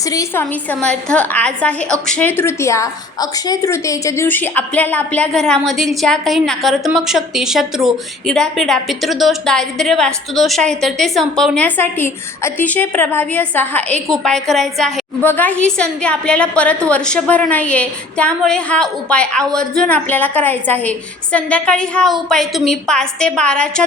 श्री स्वामी समर्थ आज आहे अक्षय तृतीया. अक्षय तृतीयेच्या दिवशी आपल्याला आपल्या घरामधील ज्या काही नकारात्मक शक्ती शत्रू इडापिडा पितृदोष दारिद्र्य वास्तुदोष आहे तर ते संपवण्यासाठी अतिशय प्रभावी असा हा एक उपाय करायचा आहे. बघा ही संधी आपल्याला परत वर्षभर नाही आहे त्यामुळे हा उपाय आवर्जून आपल्याला करायचा आहे. संध्याकाळी हा उपाय तुम्ही पाच ते बाराच्या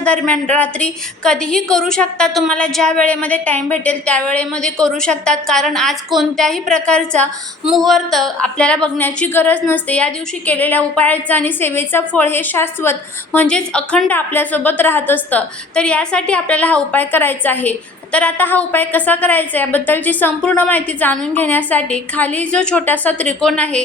दरम्यान रात्री कधीही करू शकता. तुम्हाला ज्या वेळेमध्ये टाईम भेटेल त्या वेळेमध्ये करू शकतात. कारण आज कोणत्याही प्रकारचा मुहूर्त आपल्याला बघण्याची गरज नसते. या दिवशी केलेल्या उपायाचं आणि सेवेचं फळ हे शाश्वत म्हणजेच अखंड आपल्यासोबत राहत असतं. तर यासाठी आपल्याला हा उपाय करायचा आहे. तर आता हा उपाय कसा करायचा याबद्दलची संपूर्ण माहिती जाणून घेण्यासाठी खाली जो छोटासा त्रिकोण आहे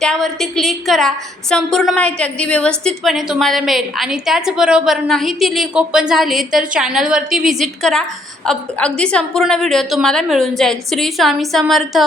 त्यावरती क्लिक करा. संपूर्ण माहिती अगदी व्यवस्थितपणे तुम्हाला मिळेल. आणि त्याचबरोबर नाही ती लिंक ओपन झाली तर चॅनलवरती व्हिजिट करा. अग अगदी संपूर्ण व्हिडिओ तुम्हाला मिळून जाईल. श्री स्वामी समर्थ.